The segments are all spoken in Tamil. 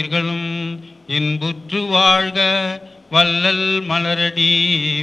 உயிர்களும் இன்புற்று வாழ்க வல்லல் மலரடி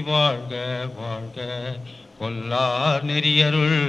வாழ்க வாழ்க. கொல்லா நெறியருள்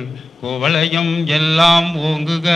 குவளையும் எல்லாம் ஓங்குக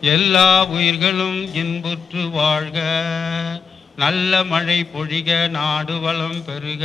எல்லா உயிர்களும் இன்புற்று வாழ்க. நல்ல மழை பொழிக நாடு வளம் பெருக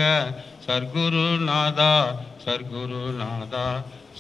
சர்க்குரு நாதா சர்க்குரு நாதா.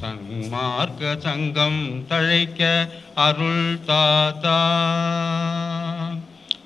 சன்மார்க்க சங்கம் தழைக்க அருள் தாத்தா.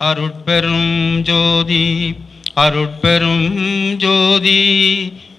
அருட்பெரும் ஜோதி அருட்பெரும் ஜோதி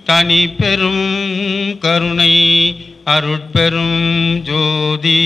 தனி பெரும் கருணை அருட்பெரும் ஜோதி.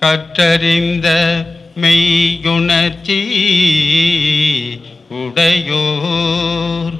கற்றறிந்த மெய்யுணர்ச்சி உடையோர்.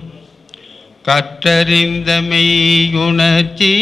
கற்றறிந்த மெய்யுணர்ச்சி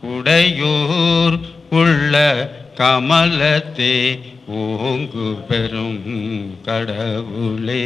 உடையோர். உள்ள கமலத்தே ஓங்கு பெரும் கடவுளே.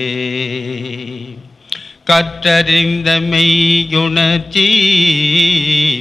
கற்றறிந்த மெய்யுணர்ச்சி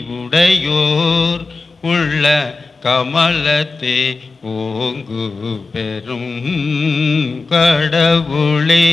உடையோர் உள்ள கமலத்தே ஓங்கு பெரும் கடவுளே.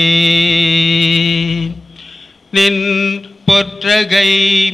நின் பொற்றகை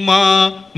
மா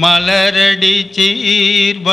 மலரடி சீர்வழுத்துகின்ற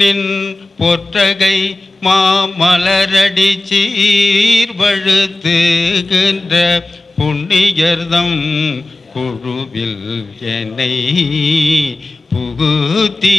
நின் பொற்றகை மா மலரடி சீர்வழுத்துகின்ற புண்ணியர்தம் குழுவில் என்னை புகுத்தி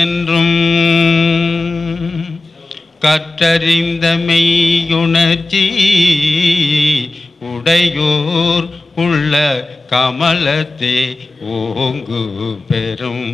என்றும். கற்றறிந்த மெய்யுணர்ச்சி உடையோர் உள்ள கமலத்தே ஓங்கு பெரும்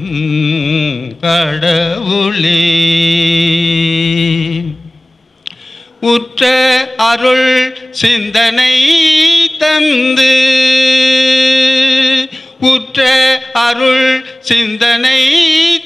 கடவுளே. உற்ற அருள் சிந்தனை தந்து உற்ற அருள் சிந்தனை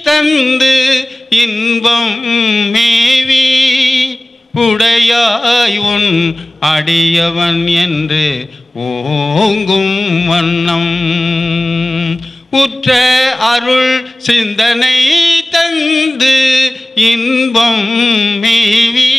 தந்து இன்பம் மே உடையாய் உன் அடியவன் என்று ஓங்கும் வண்ணம். உற்ற அருள் சிந்தனை தந்து இன்பம் மேவி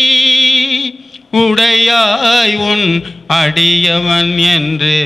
உடையாய் உன் அடியவன் என்று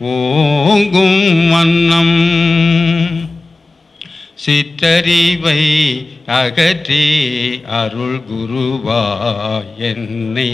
ஓங்கும் வண்ணம். சிற்றறிவை அகற்றி அருள் குருவாய் என்னை.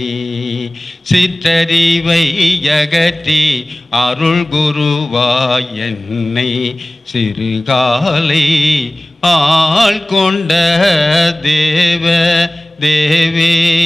சிற்றறிவை அகற்றி அருள் குருவாய் என்னை. சிறுகாலை ஆள் கொண்ட தேவ தேவே.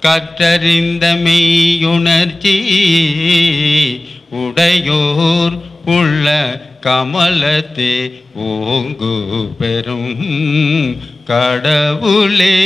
கற்றறிந்த மெய்யுணர்ச்சி உடையோர் உள்ள கமலத்தே ஓங்கு பெரும் கடவுளே.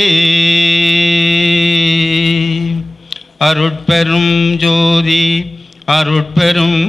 அருட்பெரும் ஜோதி அருட்பெரும்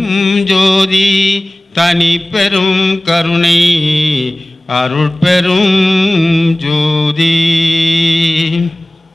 ஜோதி தனி பெரும் கருணை அருட்பெரும் ஜோதி.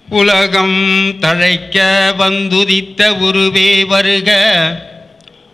உலகம் தழைக்க வந்துதித்த உருவே வருக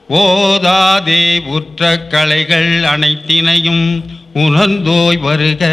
ஓதாதே உற்ற கலைகள் அனைத்தினையும் உணர்ந்தோய் வருக.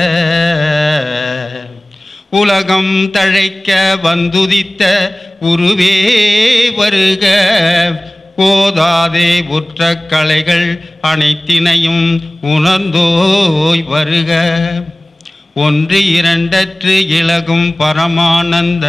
உலகம் தழைக்க வந்துதித்த உருவே வருக. ஓதாதே உற்ற கலைகள் அனைத்தினையும் உணர்ந்தோய் வருக. ஒன்று இரண்டற்று இலகும் பரமானந்த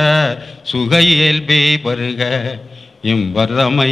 சுக இயல்பே வருக. இம்பரமை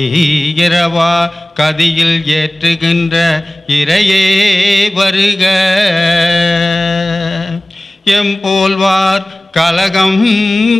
இரவா கதியில் ஏற்றுகின்ற இறையே வருக. எம்போல்வார் கலகம்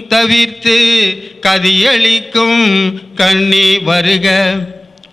தவிர்த்து கதியளிக்கும் கண்ணி வருக.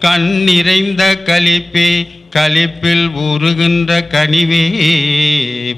கண் நிறைந்த கலிப்பே கலிப்பில் ஊறுகின்ற கனிவே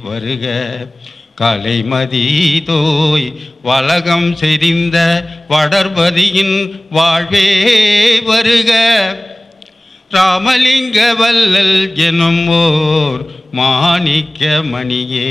வருக. கலைமதி தோய் வலகம் செறிந்த வடர்பதியின் வாழ்வே வருக. ராமலிங்க வல்லல் எனும் ஓர் மாணிக்க மணியே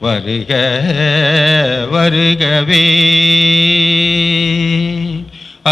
வருக வருகவே.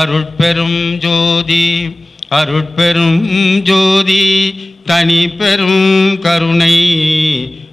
அருட்பெரும் ஜோதி அருட்பெரும் ஜோதி தனி பெரும் கருணை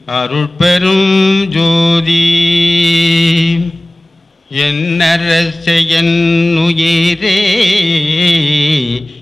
அருட்பெரும் ஜோதி. என்னரசையன் உயிரே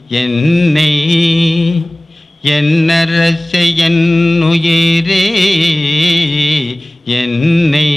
என்னை என்னரசையன் உயிரே என்னை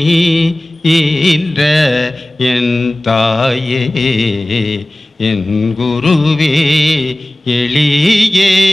ஈன்ற என் தாயே என் குருவே எளியே.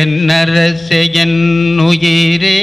என்னரசையன் உயிரே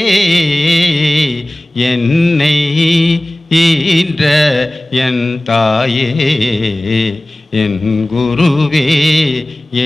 என்னை ஈன்ற என் தாயே என் குருவே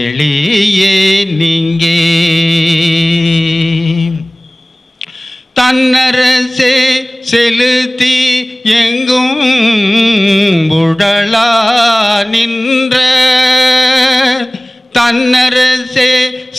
எளியே நீங்கே.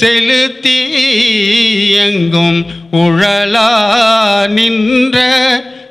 செலுத்தி எங்கும் உழலா நின்ற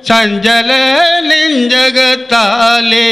சஞ்சல நெஞ்சகத்தாலே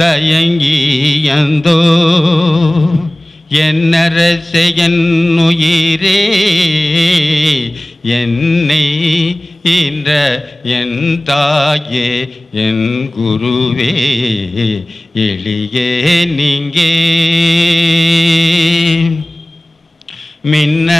தயங்கியந்தோ. என்னரசையன் உயிரே என்னை இன்ற என் தாயே என் குருவே எளியே நீங்கே.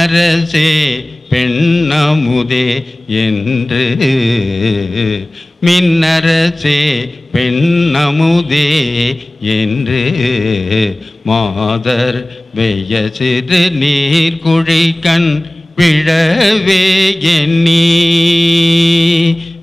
அரசே பெண்ணமுதே என்று. மின்னரசே பெண்ணமுதே என்று. மாதர் வெய்ய சிறு நீர் குழிக்கண் விழவே எண்ணி.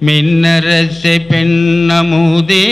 மின்னரசே பெண்ணமுதே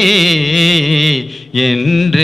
என்று.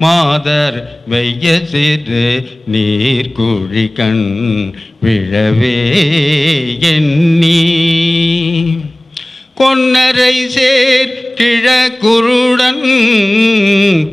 மாதர் வைய சிறு நீர்குழி கண் விழவே எண்ணி. கொன்னரை சேர் கிழக்குருடன்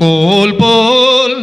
கோல் போல்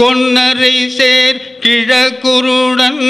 கொன்னரை சேர் கிழக்குருடன்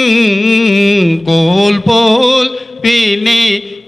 கோல் போல் வீணே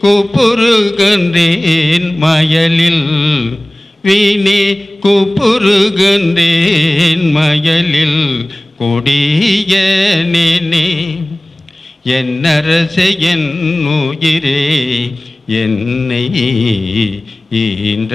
குப்புருகின்றேன் மயலில். வீணே கூப்புருகின்றேன் மயலில் கொடிய நேனே. என்னரசை என் உயிரே என்னை ஈன்ற.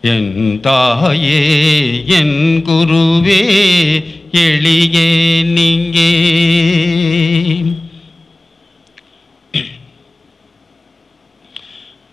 என் தாயே என் குருவே எளியே நீ.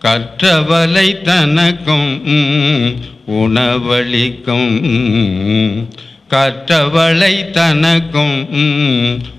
கற்றவலை தனக்கும் உணவளிக்கும். கற்றவளை தனக்கும்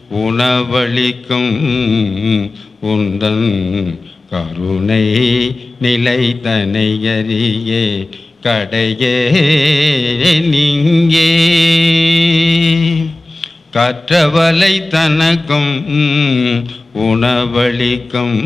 உணவளிக்கும். உந்தன் கருணை நிலைத்தனையறியே கடையே நீங்கே. கற்றவலை தனக்கும் உணவளிக்கும்.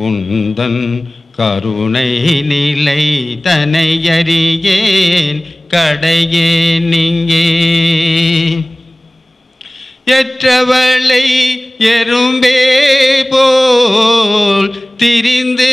உந்தன் கருணை நிலை தனையறியேன் கடையே நீங்கே. எற்றவளை எறும்பே போல் திரிந்து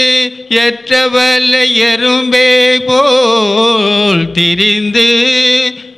எற்றவளை எறும்பே போல் திரிந்து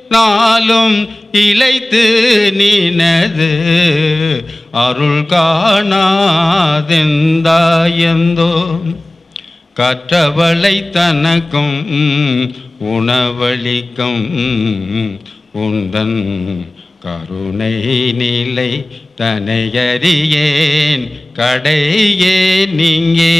நாளும் இழைத்து நீனது. அருள் காணாதெந்தாயந்தோ? கற்றவளை தனக்கும் உணவளிக்கும் உந்தன் கருணை நிலை தனையறியேன் கடையே நீங்கே.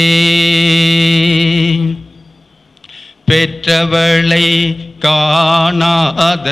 பெற்றவளை காணாத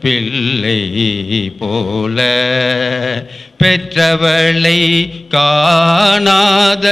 பிள்ளை போல பெற்றவளை காணாத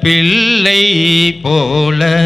பிள்ளை போல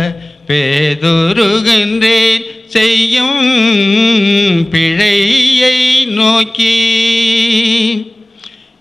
பேதுருகின்றேன். செய்யும் பிழையை நோக்கி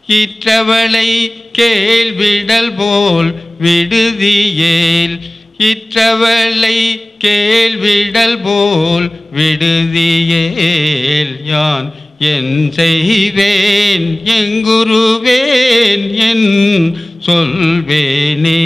இற்றவளை கேள்விடல் போல் விடுதியேல். இற்றவளை கேள்விடல் போல் விடுதியேல். யான் என் செய்வேன் எங்குருவேன் என் சொல்வேனே.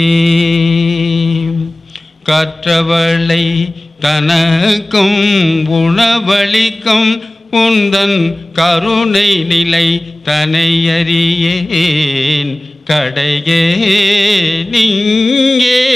கற்றவளை தனக்கும் உணவளிக்கும் உந்தன் கருணை நிலை தனையறியேன் கடையே நீங்கே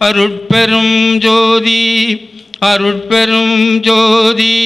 அருட்பெரும் ஜோதி அருட்பெரும் ஜோதி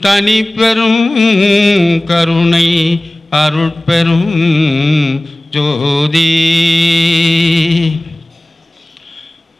தனிப்பெரும் கருணை அருட்பெரும் ஜோதி.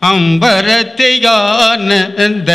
அம்பரத்தை ஆனந்த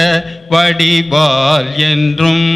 வடிவால் என்றும்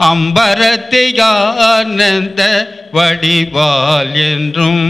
அம்பரத்தை வடிவால் என்றும்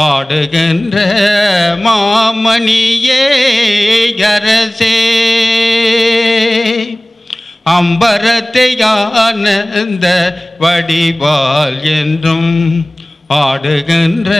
ஆடுகின்ற மாமணியே அரசே அம்பரத்தையானந்த வடிவால் என்றும் ஆடுகின்ற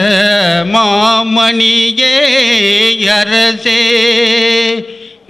மாமணியே அரசே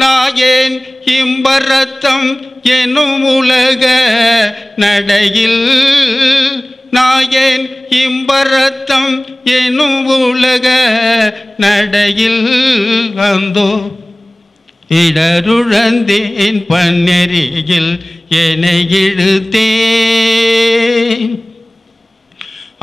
நாயேன் இம்பரத்தம் எனும் உலக நடையில் நாயேன் இம்பரத்தம் எனும் உலக நடையில் வந்தோ. இடருழந்தேன் பன்னெறியில் என்னை இழுத்தேன்.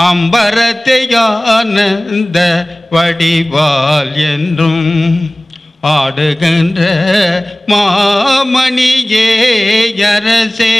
அம்பரத்தை வடிவால் என்றும் ஆடுகின்ற மாமணியே அரசே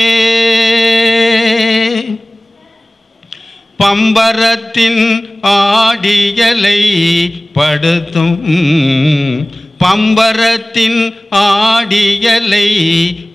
பம்பரத்தின் ஆடியலை படுத்தும். பம்பரத்தின் ஆடியலை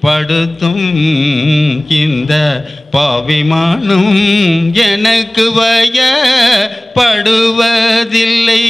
படுத்தும். இந்த பாவிமானும் எனக்கு வயப்படுவதில்லை.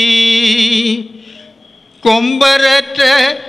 கொம்பரற்ற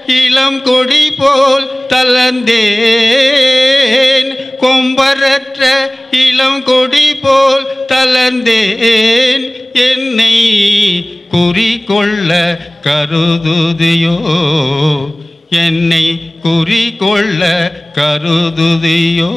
இளம் கொடி போல் தளர்ந்தேன். கொம்பரற்ற இளம் கொடி போல் தளர்ந்தேன். என்னை குறிக்கொள்ள கருதுதியோ? என்னை குறிக்கொள்ள கருதுதியோ?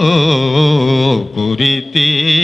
குறித்தீடாயோ?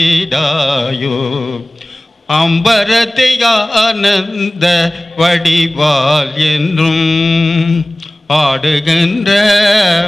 அம்பரத்தை ஆனந்த வடிவால் என்றும் ஆடுகின்ற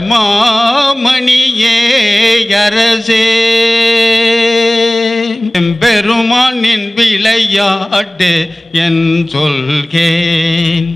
மாமணியே அரசே. பெருமானின் விளையாட்டு என் சொல்கேன்.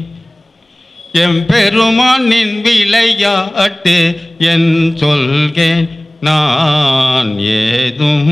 எம்பெருமானின் விளையாட்டு என் சொல்கேன். நான் ஏதும்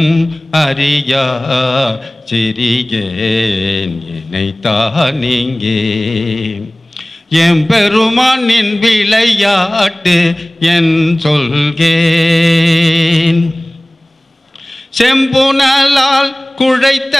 அறியா சிறிகேன் என்னைத்தான் நீங்கே எம்பெருமானின் விளையாட்டு என் சொல்கேன். செம்புணலால் குழைத்த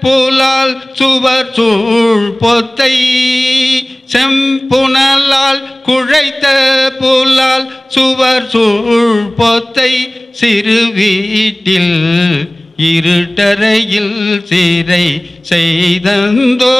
புலால் சுவர் சூழ் பொத்தை. செம்புணலால் குழைத்த புலால் சுவர் சூழ் பொத்தை. சிறு வீட்டில் இருட்டறையில் சிறை செய்தந்தோ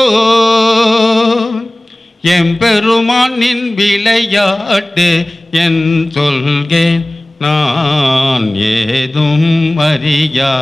எம்பெருமானின் விளையாட்டு என் சொல்கேன் நான் ஏதும் அறியா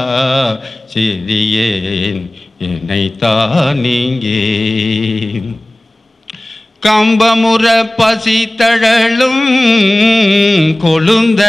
சிறியேன் என்னைத்தான் நீங்கே கம்பமுற பசி தழலும் கொழுந்த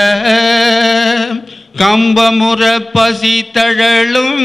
கம்பமுற பசி தழலும்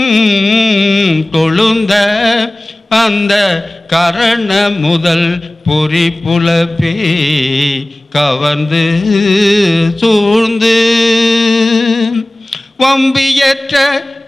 கொழுந்த அந்த கரண முதல் பொறி புலப்பே கவர்ந்து சூழ்ந்து. வம்பியற்ற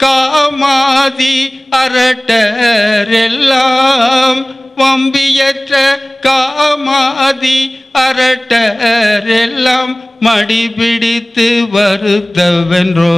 காமாதி அரட்டரெல்லாம் வம்பியற்ற காமாதி அரட்டரெல்லாம் மடிபிடித்து வருத்தவென்றோ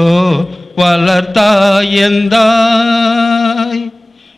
வளர்த்தாயந்தாய்.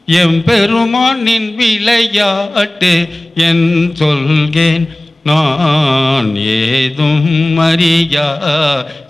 எம்பெருமானின் விளையாட்டு என் சொல்கேன். நான் ஏதும் அறியா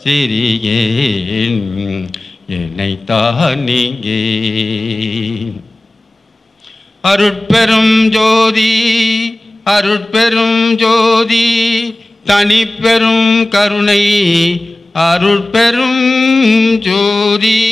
சிறியேன். என்னைத்தான் நீங்கே அருட்பெரும் ஜோதி அருட்பெரும் ஜோதி தனிப்பெரும் கருணை அருட்பெரும் ஜோதி.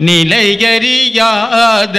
நிலையறியாத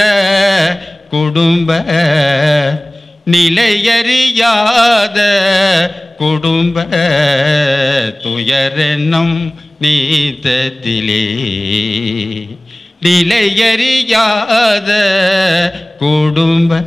குடும்ப நிலையறியாத குடும்ப துயரென்னும் நீத்தத்திலே. நிலையறியாத குடும்ப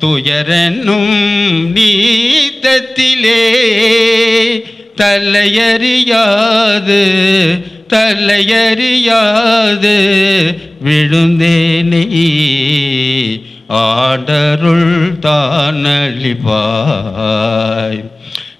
துயரென்னும் நீத்தத்திலே. தலையறியாது தலையறியாது விழுந்தேனே ஆடருள் தானளிப்பாய்.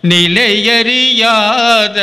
நிலையறியாத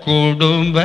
குடும்ப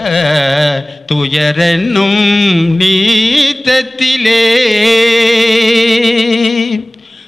துயரென்னும் நீத்தத்திலே.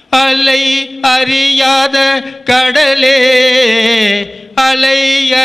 அலை அறியாத கடலே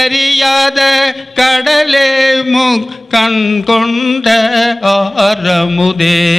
தெரியாத கடலே முக்கண் கொண்ட ஆரமுதே.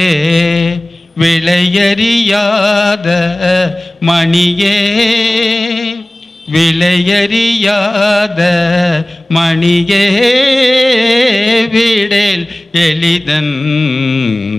விளையறியாத மணியே. விளையறியாத மணியே. விடேல் எளிதன்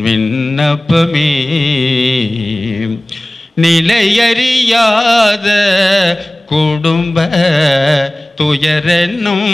விண்ணப்பமே. நிலையறியாத குடும்ப துயரென்னும்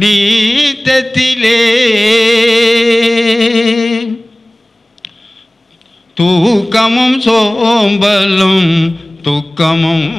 நீத்தத்திலே தூக்கமும் சோம்பலும் துக்கமும்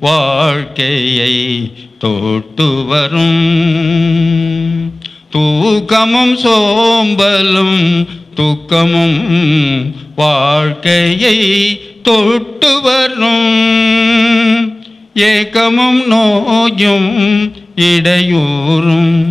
வாழ்க்கையை தொட்டு வரும். தூக்கமும் சோம்பலும் துக்கமும் வாழ்க்கையை தொட்டு வரும். ஏக்கமும் நோயும் இடையூறும்.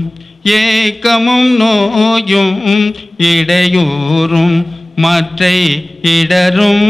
ஏக்கமும் நோயும் இடையூறும். மற்றை இடரும்.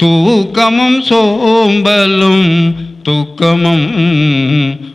தூக்கமும் சோம்பலும் துக்கமும்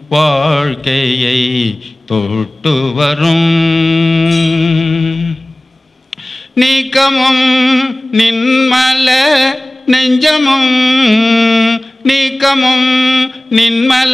வாழ்க்கையை தொட்டு வரும். நீக்கமும் நின்மல நெஞ்சமும் நீக்கமும் நின்மல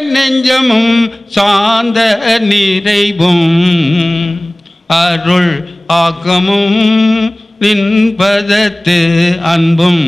நெஞ்சமும் சாந்த நிறைவும் அருள் ஆக்கமும் நின்பதத்து அன்பும்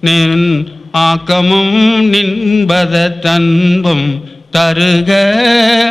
நின் ஆக்கமும் நின்பதத்தன்பும் தருக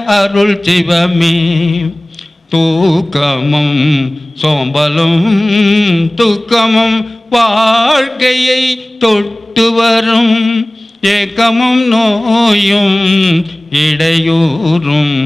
அருள் சிவமே. தூக்கமும் சோம்பலும் துக்கமும் வாழ்க்கையை தொட்டு வரும் ஏக்கமும் நோயும் இடையூறும்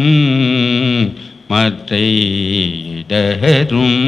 மற்ற இடரும்.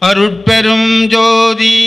அருட்பெரும் ஜோதி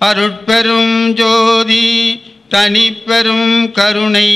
அருட்பெரும் ஜோதி தனிப்பெரும் கருணை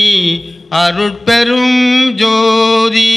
அருட்பெரும் ஜோதி.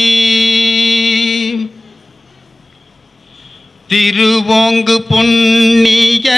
திருவோங்கு புண்ணிய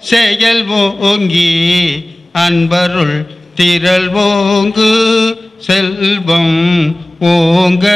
செயல் ஓங்கி அன்பருள் திரள் ஓங்கு செல்வம் ஓங்க.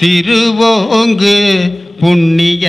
திருவோங்கு புண்ணிய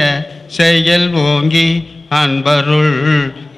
செயல் ஓங்கி அன்பருள்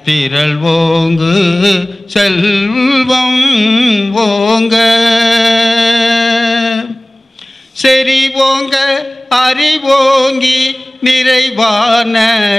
திரள் ஓங்கு செல்வம் ஓங்க. செறிவோங்க அறிவோங்கி நிறைவான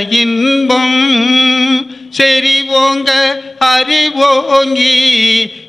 இன்பம். செறிவோங்க அறிவோங்கி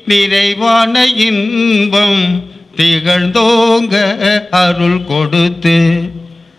நிறைவான இன்பம். திகழ்ந்தோங்க அருள் கொடுத்து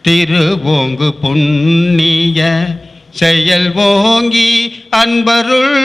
திருவோங்கு புண்ணிய செயல் ஓங்கி அன்பருள்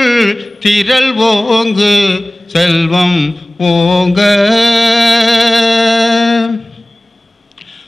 திரள் ஓங்கு செல்வம் ஓங்க.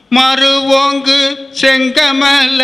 மறுவோங்கு செங்கமல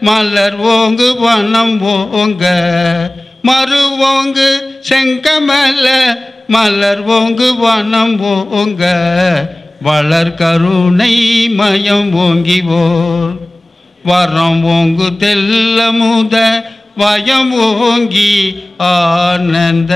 மலர் ஓங்கு வனம் ஓங்க. மறுவோங்கு செங்கமல மலர் ஓங்கு வனம் ஓங்க. வளர் கருணை மயம் ஓங்கிவோர். வரம் ஓங்கு தெல்ல முத வயம் ஓங்கி ஆனந்த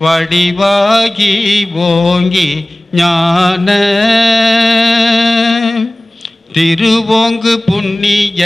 வடிவாகி ஓங்கி ஞான. திருவோங்கு புண்ணிய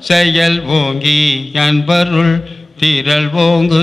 செயல் ஓங்கி அன்பருள் திரள் ஓங்கு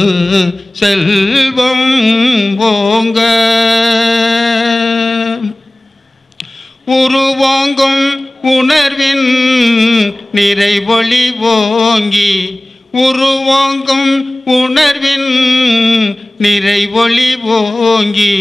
செல்வம் ஓங்க. உருவோங்கும் உணர்வின் நிறைவொளி ஓங்கி உருவோங்கும் உணர்வின் நிறைவொளி ஓங்கி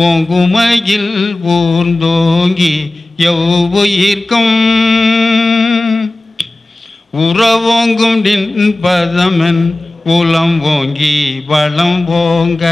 ஓங்குமையில் ஊர்ந்தோங்கி எவ்வுயிர்க்கும் உறவோங்கும் நின் பதமன் உளம் ஓங்கி வளம் ஓங்க.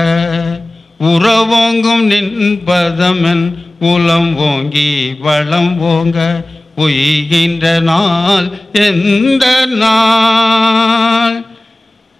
உறவோங்கும் நின் பதமன் உளம் ஓங்கி வளம் ஓங்க. உய்கின்ற நாள் எந்த நாள்?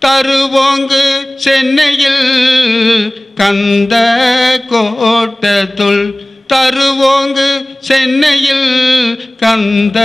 தருவோங்கு சென்னையில் கந்த கோட்டத்துள் தருவோங்கு சென்னையில் கந்த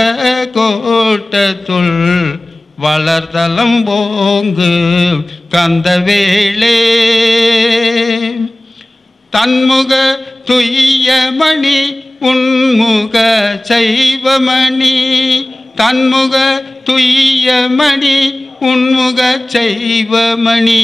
கோட்டத்துள் வளர்தலம் போங்கு கந்த வேளே தன்முக துய்யமணி உன்முக செய்வமணி. தன்முக துய்யமணி உன்முக செய்வமணி.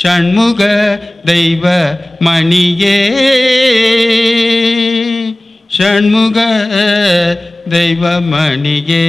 ஷண்முக தெய்வ மணியே. ஷண்முக தெய்வ மணியே.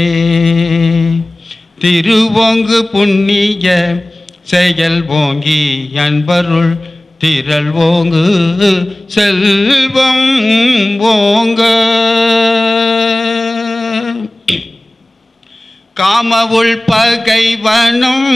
திருவோங்கு புண்ணிய செயல் ஓங்கி அன்பருள் திரள் ஓங்கு செல்வம் ஓங்க. காமவுள் பகைவனும்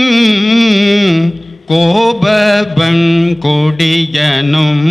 கோபவன் கொடியனும்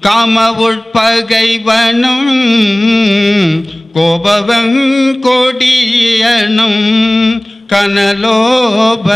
காம உட்பகைவனும் கோபவன் கொடியனும் கனலோப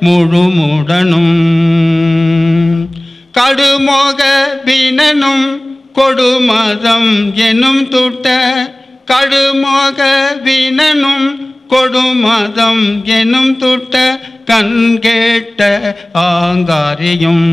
முழுமுடனும். கடுமோக வினனும் கொடுமதம் எனும் துட்ட கடுமோக வினனும் கொடுமதம் எனும் துட்ட கண் கேட்ட ஆங்காரியும்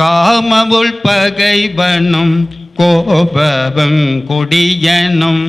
காமவுள் பகைவனும் கோபவம் கொடியனும்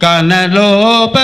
கனலோப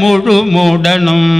முழுமுடனும்.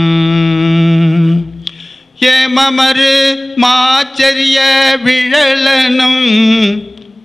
ஏமமரு மாச்சரிய விழலனும்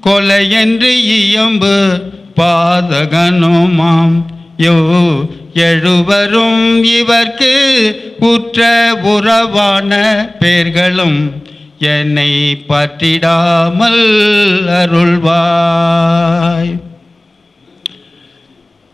கொலையென்று இயம்பு பாதகனுமாம். யோ எழுவரும் இவர்க்கு உற்ற உறவான பேர்களும் என்னை பற்றிடாமல் அருள்வாய்.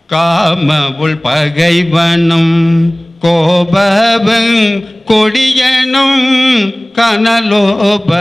காம உள் பகைவனும் கோபவன் கொடியனும் கனலோப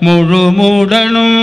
முழுமுடனும்.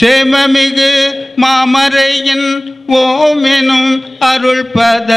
சேமமிகு மாமரையின் ஓமெனும் அருள்பத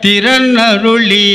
திறன் அருளி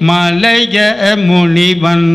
மலைய முனிவன்.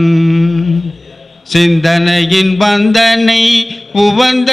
சிந்தனையின் வந்தனை உவந்த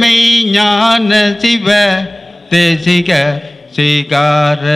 மெய்ஞான சிவ தேசிக சிகாரத்தினமே.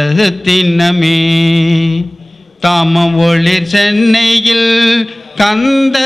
தாம ஒளிர் சென்னையில் கந்த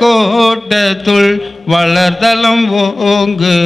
கோட்டத்துள் வளர்தலம் ஓங்கு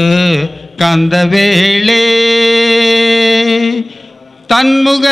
கந்த வேளே தன்முக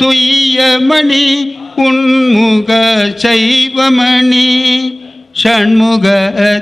துய்யமணி உன்முக சைவமணி ஷண்முக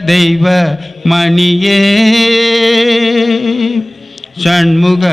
தெய்வ மணியே. ஷண்முக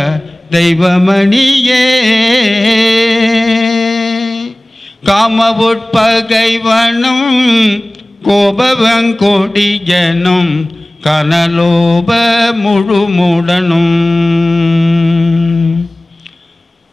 தெய்வமணியே காமவுட்பகைவனும் கோபவங்கொடியனும் கனலோப முழுமுடனும்.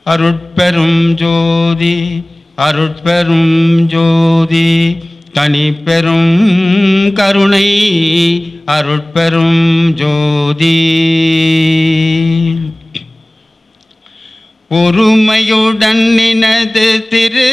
அருட்பெரும் ஜோதி அருட்பெரும் ஜோதி தனிப்பெரும் கருணை அருட்பெரும் ஜோதி. ஒருமையுடன் நினது திரு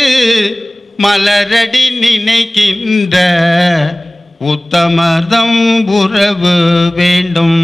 மலரடி நினைக்கின்ற உத்தமர்தம் உறவு வேண்டும்.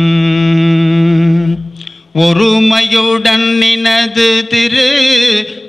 ஒருமையுடன் நினது திரு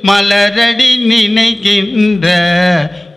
மலரடி நினைக்கின்ற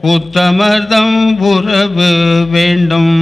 உத்தமர்தம் உறவு வேண்டும்.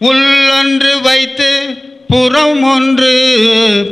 உள்ளொன்று வைத்து புறம் ஒன்று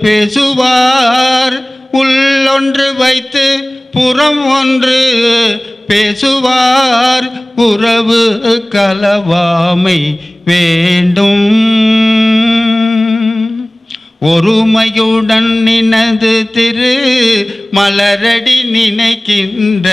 பேசுவார். உள்ளொன்று வைத்து புறம் ஒன்று பேசுவார் உறவு கலவாமை வேண்டும். ஒருமையுடன் நினது திரு மலரடி நினைக்கின்ற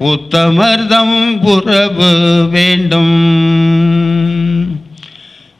உத்தமர்தம் புறவு வேண்டும்.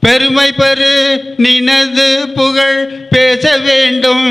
பெருமை பெரு நினது புகழ் பேச வேண்டும்.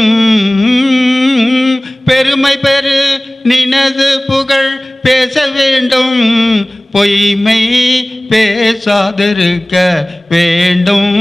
பெருமை பெரு நினது புகழ் பேச வேண்டும். பொய்மை பேசாதிருக்க வேண்டும்.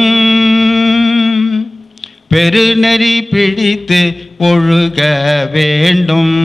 பெருநெறி பிடித்து ஒழுக வேண்டும்.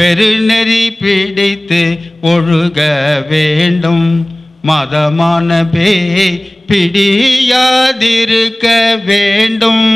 பெருநெறி பிடித்து ஒழுக வேண்டும். மதமான பேய் பிடியாதிருக்க வேண்டும்.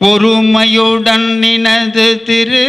ஒருமையுடன் நினது திரு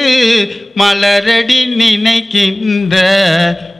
மலரடி நினைக்கின்ற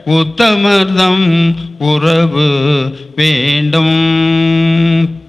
உத்தமர்தம் உறவு வேண்டும்.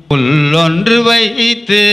புல்லொன்று வைத்து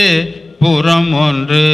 புறம் ஒன்று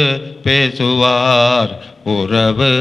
பேசுவார் உறவு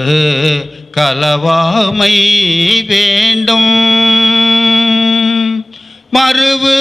கலவாமை வேண்டும். மறுவு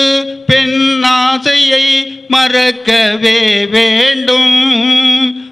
பெண்ணாசையை மறக்கவே வேண்டும்.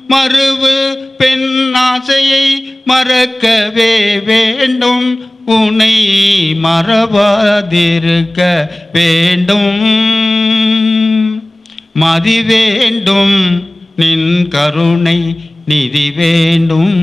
மறுவு பெண்ணாசையை மறக்கவே வேண்டும். உனை மறவாதிருக்க வேண்டும். மதி வேண்டும். நின் கருணை நிதி வேண்டும்.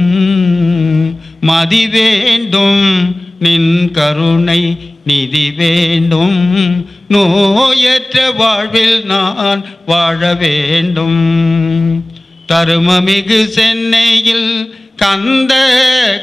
மதி வேண்டும். நின் கருணை நிதி வேண்டும். நோயற்ற வாழ்வில் நான் வாழ வேண்டும். தருமமிகு சென்னையில் கந்த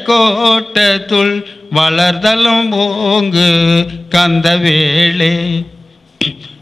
கோட்டத்துள் வளர்தலும் ஓங்கு கந்த வேளே.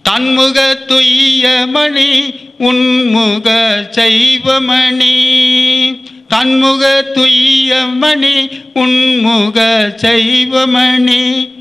தன்முக துய்யமணி உன்முக செய்வமணி. தன்முக துய்யமணி உன்முக செய்வமணி.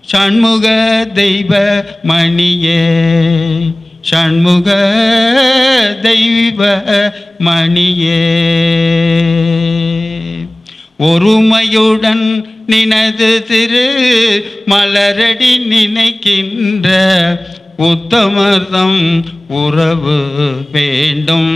சண்முக தெய்வ மணியே சண்முக தெய்வ மணியே. ஒருமையுடன் நினது திரு மலரடி நினைக்கின்ற உத்தமர்தம் உறவு வேண்டும்.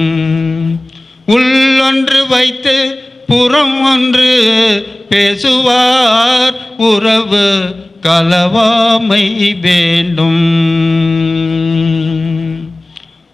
உள்ளொன்று வைத்து புறம் ஒன்று பேசுவார் உறவு கலவாமை வேண்டும்.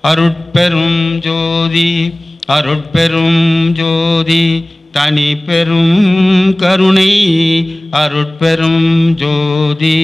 அருட்பெரும் ஜோதி அருட்பெரும் ஜோதி தனி பெரும் கருணை அருட்பெரும் ஜோதி.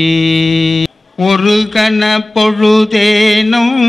ஒரு கண பொழுதேனும்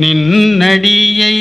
நின்னடியை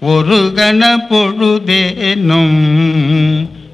ஒரு கண பொழுதேனும்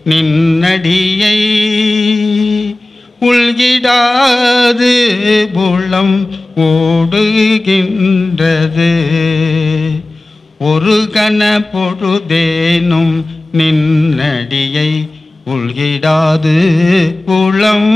நின்னடியை. உள்கிடாது புலம் ஓடுகின்றது. ஒரு கண பொழுதேனும் நின்னடியை உள்கிடாது புலம்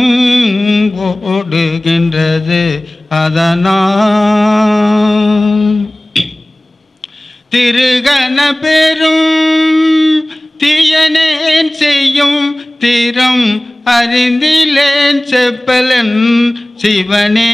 ஓடுகின்றது. அதனால் திருகன பெரும் தீயனேன் செய்யும் திறம் அறிந்திலேன் செப்பலன் சிவனே.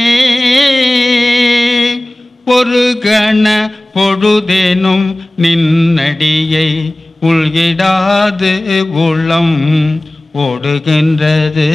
ஒரு கண பொழுதேனும் நின்னடியை உள்கிடாது உள்ளம் ஓடுகின்றது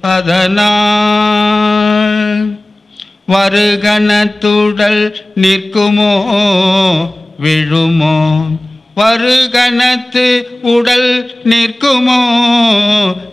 அதனால். வருகணத்துடல் நிற்குமோ விழுமோ வருகணத்து உடல் நிற்குமோ?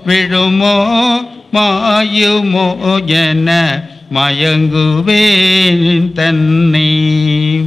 விழுமோ? மாயுமோ? என மயங்குவேன் தன்னை.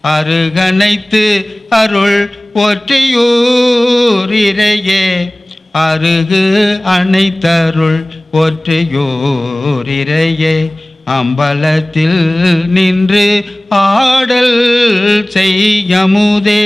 அருகணைத்து அருள் ஒற்றையூரிரையே அருகு அனைத்தருள் ஒற்றையூரிரையே அம்பலத்தில் நின்று ஆடல் செய்யமுதே.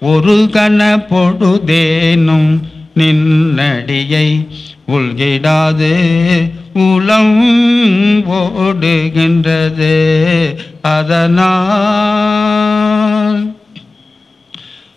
ஒரு கண பொடுதேனும் நின்னடியை உள்கிடாது உளம் ஓடுகின்றது அதனால்.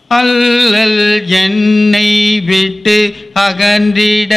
அல்லல் என்னை விட்டு அகன்றிட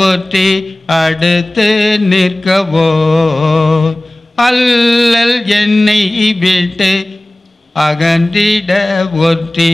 ஒற்றி அடுத்து நிற்கவோ? அல்லல் என்னை விட்டு அகன்றிட ஒற்றி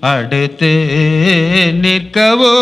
அடுத்து நிற்கவோ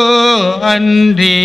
அன்றி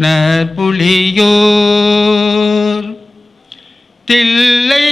நற்புலியோர்? தில்லை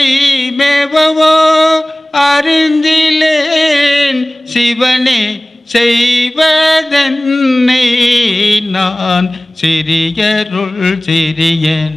மேவோ அறிந்திலேன் சிவனே செய்வதென்னை நான் சிறியருள் சிறியன்.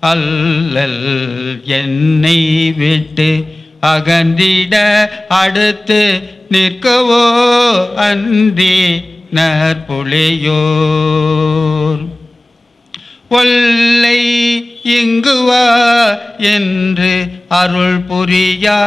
அல்லல் என்னை விட்டு அகன்றிட அடுத்து நிற்கவோ அன்றி நற்புலியோர். கொல்லை இங்குவா என்று அருள் புரியா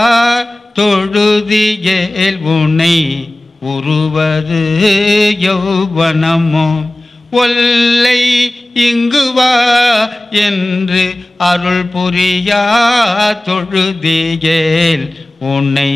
தொழுதியேல் உனை உருவது யௌவனமோ ஒல்லை இங்குவா என்று அருள் புரியா தொழுதியேல். உன்னை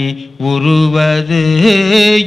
உருவது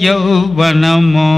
யௌவனமோ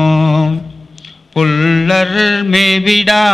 புல்லர் மேவிடா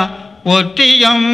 ஒற்றியம்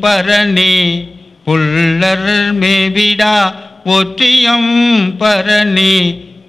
பரணி. புல்லர் மேவிடா ஒற்றியம் பரணி.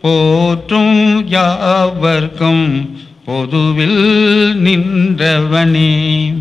போற்றும் யாவர்க்கும் பொதுவில் நின்றவனே.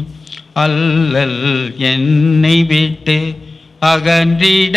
அல்லல் என்னை விட்டு அகன்றிட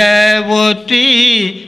ஒற்றி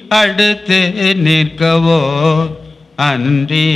அடுத்து நிற்கவோ? அன்றி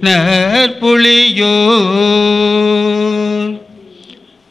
நற்புளியோ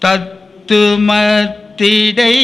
தத்துமத்திடை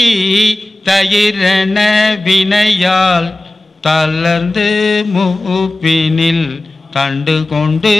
தயிரன வினையால் தளர்ந்து மூப்பினில் தண்டு கொண்டு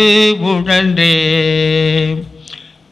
உழன்றே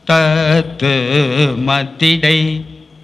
தத்து மத்திடை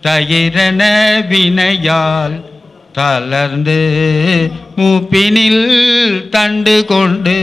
தயிரன வினையால் தளர்ந்து மூப்பினில் தண்டு கொண்டு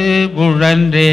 உழன்றே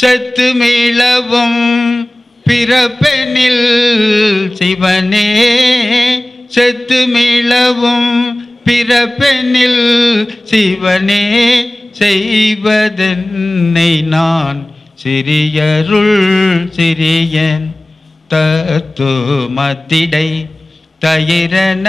செத்து மீளவும் பிறப்பெனில் சிவனே செத்து மீளவும் பிறப்பெனில் சிவனே செய்வதென்னை நான் சிறியருள் சிறியன் தத்து மத்திடை தயிரன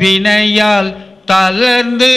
வினையால் தளர்ந்து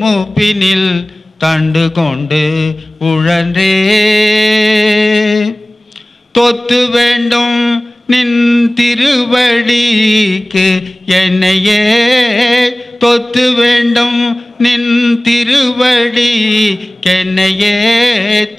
மூப்பினில் தண்டு கொண்டு உழன்றே. தொத்து வேண்டும் நின் திருவடிக்கு என்னையே தொத்து வேண்டும். நின் திருவடி கென்னையே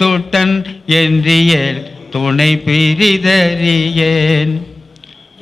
தொட்டன் என்றியல் துணை பிரிதறியேன்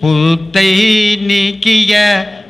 புத்தை நீக்கிய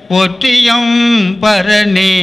ஒற்றியம் பரணி.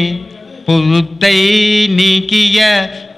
புத்தை நீக்கிய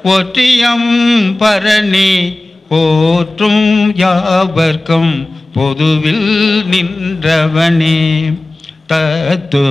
ஒற்றியம் பரணி. போற்றும் யாவர்க்கும் பொதுவில் நின்றவனே தத்து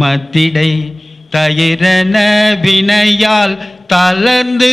மத்திடை தயிரன வினையால் தளர்ந்து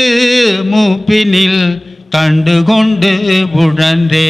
மூப்பினில் தண்டு கொண்டு உழன்றே.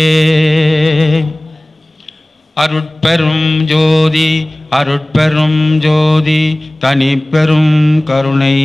அருட்பெரும் ஜோதி அருட்பெரும் ஜோதி தனிப்பெரும் கருணை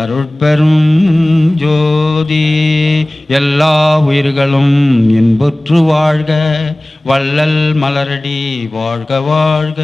அருட்பெரும் ஜோதி. எல்லா உயிர்களும் இன்புற்று வாழ்க வள்ளல் மலரடி வாழ்க வாழ்க.